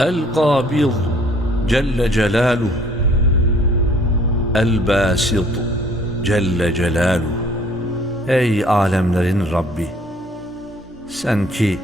القابض جل جلاله الباسط Celle Celaluhu Ey alemlerin Rabbi! Sen ki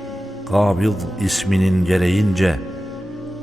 Kabil isminin gereğince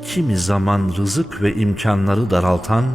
kimi zaman rızık ve imkanları daraltan,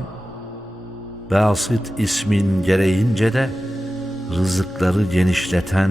Basit ismin gereğince de rızıkları genişleten,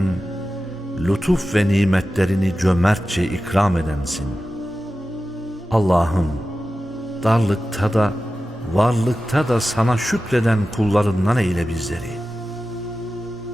lütuf ve nimetlerini cömertçe ikram edensin. Allah'ım darlıkta da varlıkta da sana şükreden kullarından eyle bizleri.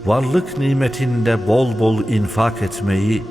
Varlık nimetinde bol bol infak etmeyi,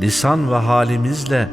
lisan ve halimizle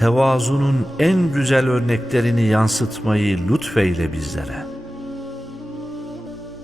tevazunun en güzel örneklerini yansıtmayı lütfeyle bizlere.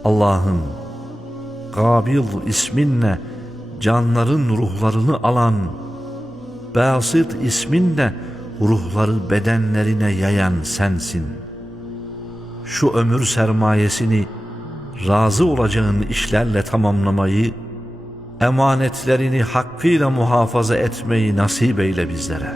Allah'ım, Kabil isminle canların ruhlarını alan, Basit isminle ruhları bedenlerine yayan sensin. Şu ömür sermayesini razı olacağın işlerle tamamlamayı, emanetlerini hakkıyla muhafaza etmeyi nasip eyle bizlere.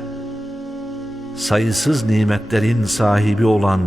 Sayısız nimetlerin sahibi olan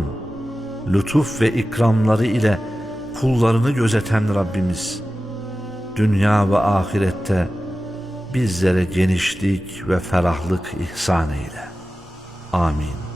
lütuf ve ikramları ile kullarını gözeten Rabbimiz, dünya ve ahirette bizlere genişlik ve ferahlık ihsan eyle. Amen.